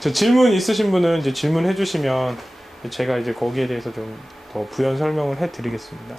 저 질문 있으신 분은 이제 질문해 주시면 제가 이제 거기에 대해서 좀 더 부연 설명을 해 드리겠습니다.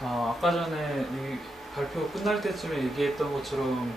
아, 아까 전에 이 발표 끝날 때쯤에 얘기했던 것처럼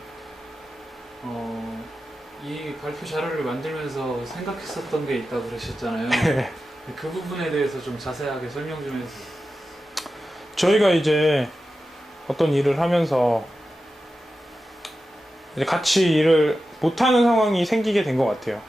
어, 이 발표 자료를 만들면서 생각했었던 게 있다고 그러셨잖아요. 네. 그 부분에 대해서 좀 자세하게 설명 좀 해주세요. 저희가 이제 어떤 일을 하면서 같이 일을 못하는 상황이 생기게 된 것 같아요.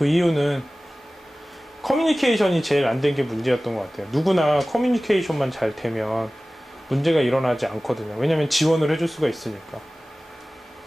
그 이유는 커뮤니케이션이 제일 안 된 게 문제였던 것 같아요. 누구나 커뮤니케이션만 잘 되면 문제가 일어나지 않거든요. 왜냐면 지원을 해줄 수가 있으니까.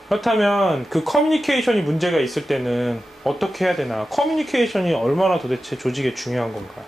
그렇다면 그 커뮤니케이션이 문제가 있을 때는 어떻게 해야 되나? 커뮤니케이션이 얼마나 도대체 조직에 중요한 건가?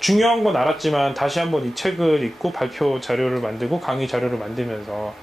중요한 건 알았지만 다시 한번 이 책을 읽고 발표 자료를 만들고 강의 자료를 만들면서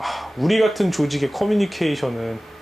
아, 우리 같은 조직의 커뮤니케이션은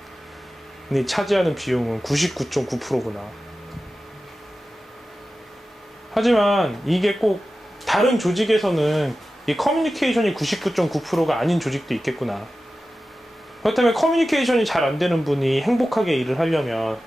이 차지하는 비용은 99.9%구나. 하지만 이게 꼭 다른 조직에서는 이 커뮤니케이션이 99.9%가 아닌 조직도 있겠구나. 그렇다면 커뮤니케이션이 잘 안 되는 분이 행복하게 일을 하려면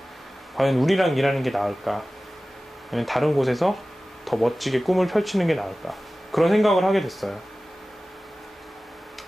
과연 우리랑 일하는 게 나을까? 아니면 다른 곳에서 더 멋지게 꿈을 펼치는 게 나을까? 그런 생각을 하게 됐어요.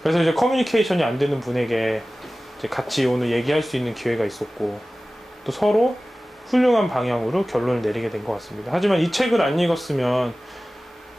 그래서 이제 커뮤니케이션이 안 되는 분에게 이제 같이 오늘 얘기할 수 있는 기회가 있었고 또 서로 훌륭한 방향으로 결론을 내리게 된 것 같습니다. 하지만 이 책을 안 읽었으면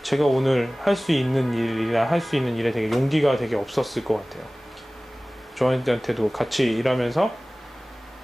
제가 오늘 할 수 있는 일이나 할 수 있는 일에 되게 용기가 되게 없었을 것 같아요. 저한테도 같이 일하면서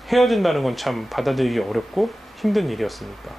헤어진다는 건 참 받아들이기 어렵고 힘든 일이었으니까.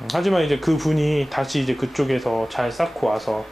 음, 하지만 이제 그 분이 다시 이제 그쪽에서 잘 쌓고 와서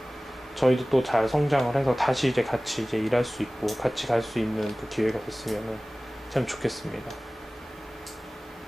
저희도 또 잘 성장을 해서 다시 이제 같이 이제 일할 수 있고 같이 갈 수 있는 그 기회가 됐으면 참 좋겠습니다.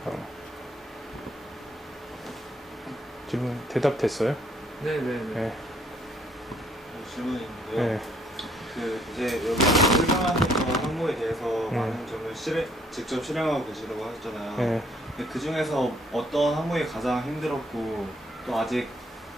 어. 질문 대답 됐어요? 네네네. 네. 뭐 질문인데요. 네. 그 이제 여기 설명하셨던 항목에 대해서 음. 많은 점을 실행, 직접 실행하고 계시다고 하셨잖아요. 네. 그 중에서 어떤 항목이 가장 힘들었고 또 아직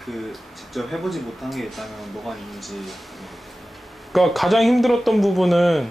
그 직접 해보지 못한 게 있다면 뭐가 있는지 그러니까 가장 힘들었던 부분은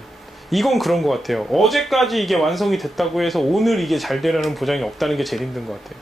이건 그런 것 같아요. 어제까지 이게 완성이 됐다고 해서 오늘 이게 잘 되라는 보장이 없다는 게 제일 힘든 것 같아요.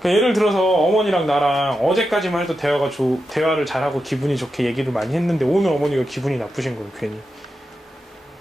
그러니까 예를 들어서 어머니랑 나랑 어제까지만 해도 대화가 좋, 대화를 잘하고 기분이 좋게 얘기를 많이 했는데 오늘 어머니가 기분이 나쁘신 거예요, 괜히.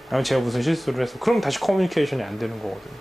아니면 제가 무슨 실수를 해서. 그럼 다시 커뮤니케이션이 안 되는 거거든요.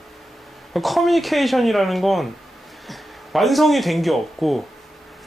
그러니까 커뮤니케이션이라는 건 완성이 된 게 없고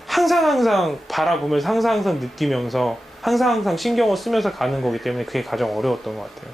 항상 항상 바라보면서 항상 항상 느끼면서 항상 항상 신경을 쓰면서 가는 거기 때문에 그게 가장 어려웠던 것 같아요.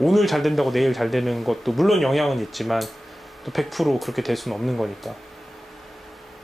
오늘 잘 된다고 내일 잘 되는 것도 물론 영향은 있지만 또 100% 그렇게 될 수는 없는 거니까.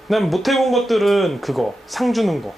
난 못 해본 것들은 그거 상 주는 거.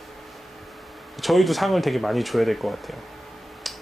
저희도 상을 되게 많이 줘야 될 것 같아요.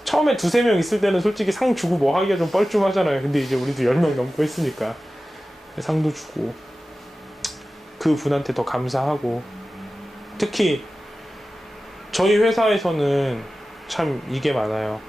처음에 두세 명 있을 때는 솔직히 상 주고 뭐 하기가 좀 뻘쭘하잖아요. 근데 이제 우리도 10명 넘고 했으니까 상도 주고 그 분한테 더 감사하고 특히 저희 회사에서는 참 이게 많아요.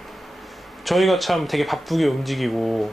저희가 참 되게 바쁘게 움직이고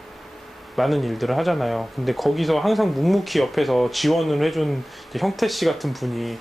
많은 일들을 하잖아요. 근데 거기서 항상 묵묵히 옆에서 지원을 해준 형태 씨 같은 분이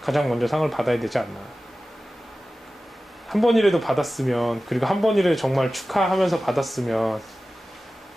가장 먼저 상을 받아야 되지 않나. 한 번이라도 받았으면, 그리고 한 번이라도 정말 축하하면서 받았으면,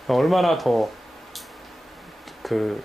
얼마나 더 그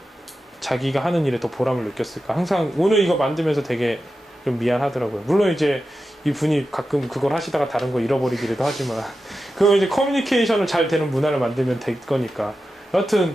자기가 하는 일에 더 보람을 느꼈을까. 항상 오늘 이거 만들면서 되게 좀 미안하더라고요. 물론 이제 이 분이 가끔 그걸 하시다가 다른 거 잃어버리기도 하지만 그거 이제 커뮤니케이션을 잘 되는 문화를 만들면 될 거니까. 여하튼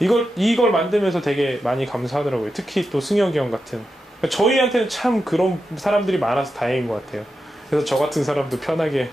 이걸 이걸 만들면서 되게 많이 감사하더라고요. 특히 또 승혁이 형 같은. 그러니까 저희한테는 참 그런 사람들이 많아서 다행인 것 같아요. 그래서 저 같은 사람도 편하게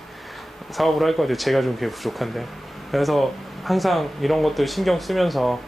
사업을 할 것 같아요. 제가 좀 그게 부족한데. 그래서 항상 이런 것들 신경 쓰면서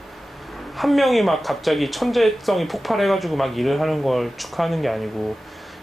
한 명이 막 갑자기 천재성이 폭발해가지고 막 일을 하는 걸 축하하는 게 아니고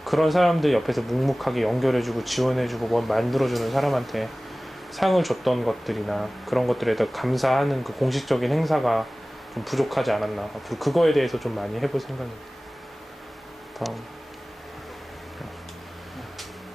그런 사람들 옆에서 묵묵하게 연결해주고 지원해주고 뭘 만들어주는 사람한테 상을 줬던 것들이나 그런 것들에 더 감사하는 그 공식적인 행사가 좀 부족하지 않았나 앞으로 그거에 대해서 좀 많이 해볼 생각입니다. 다음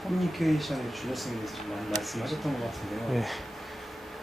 커뮤니케이션의 중요성에 대해서 좀 많이 말씀하셨던 것 같은데요. 네.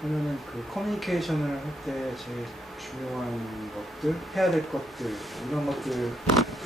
그러면은 그 커뮤니케이션을 할 때 제일 중요한 것들, 해야 될 것들 이런 것들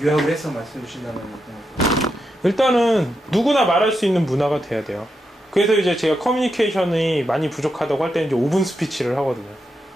요약을 해서 말씀해 주신다면 어떤 것들? 일단은 누구나 말할 수 있는 문화가 돼야 돼요. 그래서 이제 제가 커뮤니케이션이 많이 부족하다고 할 때는 이제 5분 스피치를 하거든요.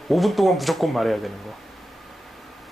5분 동안 무조건 말해야 되는 거.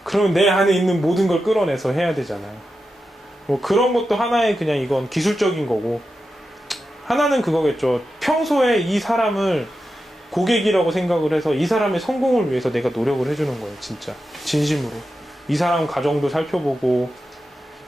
그러면 내 안에 있는 모든 걸 끌어내서 해야 되잖아요. 뭐 그런 것도 하나의 그냥 이건 기술적인 거고 하나는 그거겠죠. 평소에 이 사람을 고객이라고 생각을 해서 이 사람의 성공을 위해서 내가 노력을 해주는 거예요, 진짜. 진심으로. 이 사람 가정도 살펴보고,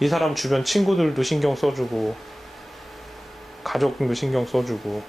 이 사람 주변 친구들도 신경 써주고, 가족도 신경 써주고,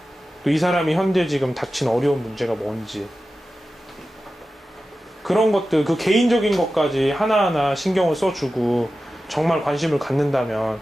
또 이 사람이 현재 지금 닥친 어려운 문제가 뭔지. 그런 것들, 그 개인적인 것까지 하나하나 신경을 써주고, 정말 관심을 갖는다면,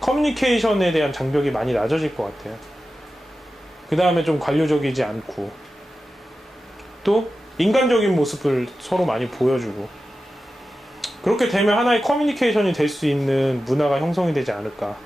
커뮤니케이션에 대한 장벽이 많이 낮아질 것 같아요. 그 다음에 좀 관료적이지 않고, 또 인간적인 모습을 서로 많이 보여주고 그렇게 되면 하나의 커뮤니케이션이 될 수 있는 문화가 형성이 되지 않을까.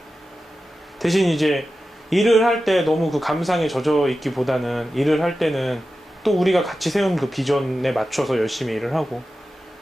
대신 이제 일을 할 때 너무 그 감상에 젖어 있기보다는 일을 할 때는 또 우리가 같이 세운 그 비전에 맞춰서 열심히 일을 하고.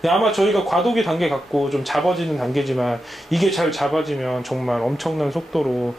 아마 저희가 과도기 단계 갖고 좀 잡아지는 단계지만 이게 잘 잡아지면 정말 엄청난 속도로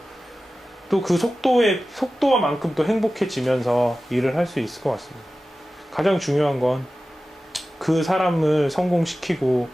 또 그 속도의 속도만큼 또 행복해지면서 일을 할 수 있을 것 같습니다. 가장 중요한 건 그 사람을 성공시키고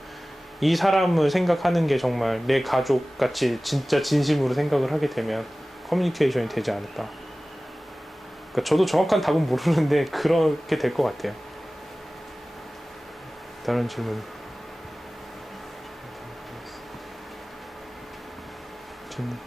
이 사람을 생각하는 게 정말 내 가족 같이 진짜 진심으로 생각을 하게 되면 커뮤니케이션이 되지 않을까. 그러니까 저도 정확한 답은 모르는데 그렇게 될 것 같아요. 다른 질문. 질문.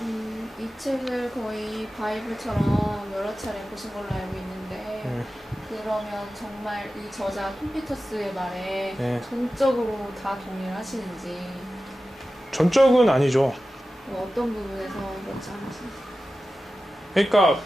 음, 이 책을 거의 바이블처럼 여러 차례 보신 걸로 알고 있는데 네. 그러면 정말 이 저자 톰피터스의 말에 네. 전적으로 다 동의를 하시는지 전적은 아니죠. 뭐 어떤 부분에서 그렇지 않으신지 그러니까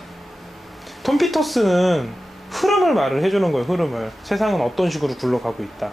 톰 피터스는 흐름을 말을 해주는 거예요. 흐름을 세상은 어떤 식으로 굴러가고 있다.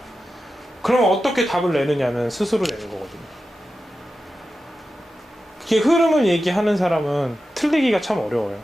그러면 어떻게 답을 내느냐는 스스로 내는 거거든요. 그게 흐름을 얘기하는 사람은 틀리기가 참 어려워요.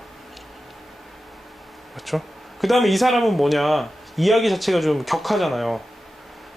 그렇죠? 그 다음에 이 사람은 뭐냐 이야기 자체가 좀 격하잖아요.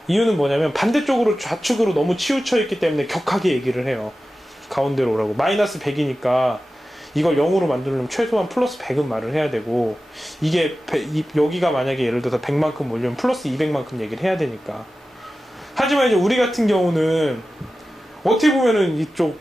이유는 뭐냐면 반대쪽으로 좌측으로 너무 치우쳐 있기 때문에 격하게 얘기를 해요. 가운데로 오라고 마이너스 100이니까 이걸 0으로 만들려면 최소한 플러스 100은 말을 해야 되고 이게 배- 이- 여기가 만약에 예를 들어서 100만큼 올리면 플러스 200만큼 얘기를 해야 되니까 하지만 이제 우리 같은 경우는 어떻게 보면은 이쪽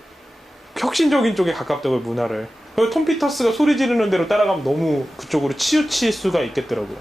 혁신적인 쪽에 가깝다고요 문화를 톰 피터스가 소리 지르는 대로 따라가면 너무 그쪽으로 치우칠 수가 있겠더라고요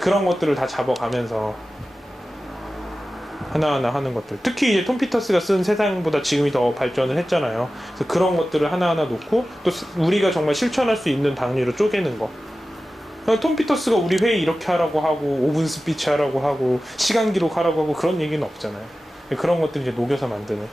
그런 것들을 다 잡아가면서 하나하나 하는 것들. 특히 이제 톰 피터스가 쓴 세상보다 지금이 더 발전을 했잖아요. 그래서 그런 것들을 하나하나 놓고 또 스- 우리가 정말 실천할 수 있는 단위로 쪼개는 거. 그냥 톰 피터스가 우리 회의 이렇게 하라고 하고 5분 스피치 하라고 하고 시간 기록하라고 하고 그런 얘기는 없잖아요. 그런 것들 이제 녹여서 만드는 뭐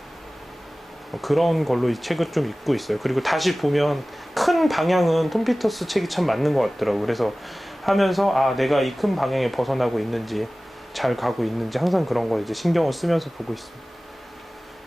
그런 걸로 이 책을 좀 읽고 있어요. 그리고 다시 보면 큰 방향은 톰 피터스 책이 참 맞는 것 같더라고. 그래서 하면서 아 내가 이 큰 방향에 벗어나고 있는지 잘 가고 있는지 항상 그런 거 이제 신경을 쓰면서 보고 있습니다.